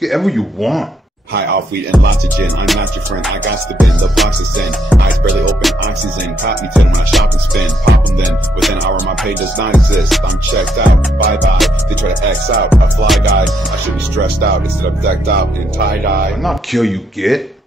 Whatever you want. High off weed and lots of gin. I'm not your friend. I got the bin. The box is in. Eyes barely open. Oxygen. Caught me 10 when I shop and spin. Pop them then. Within an hour, my pay does not exist. I'm checked out. Bye bye. They try to X out. A fly guy. I should be stressed out instead of decked out in tie dye. I'm not kill you, get.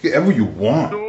Whatever you want.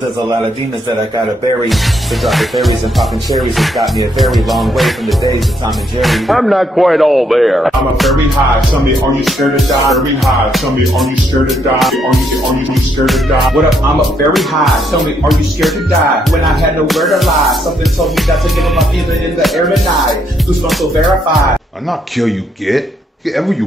There's a lot of demons that I gotta bury. The dropping berries and popping cherries has got me a very long way from the days of Tom and Jerry. I'm not quite all there. I'm a very high. Tell me, are you scared to die? Very high. Tell me, are you scared to die? Are you, are you, are you scared to die? What up? I'm a very high. Tell me, are you scared to die? When I had nowhere to lie, something told me not to give up my feeling in the air tonight. Who's Goosebumps so verified. I'm not kill you, get. Whatever you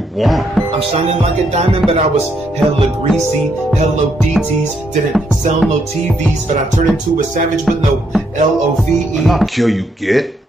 want. I'm shining like a diamond, but I was hella greasy. Hello DTs, didn't sell no TVs, but I turned into a savage with no L O V E. I'm not kill you, get.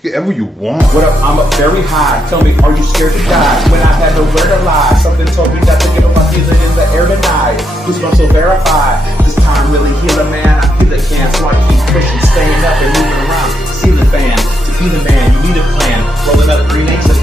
Whatever you want. What up? I'm up very high. Tell me, are you scared to die? When I had nowhere to lie, something told me not to give up my feeling in the air tonight. Goosebumps so verified. This time really heal a man. I feel it can, so I keep pushing, staying up and moving around. Ceiling fan. To be the man, you need a plan. Rolling up green eggs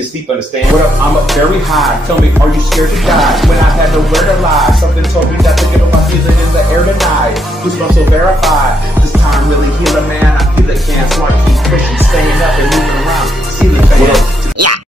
your sleep, understand? What up? I'm up very high. Tell me, are you scared to die? When I had nowhere to lie, something told me that the gift of my season in the air tonight. Who's Goosebumps will verify.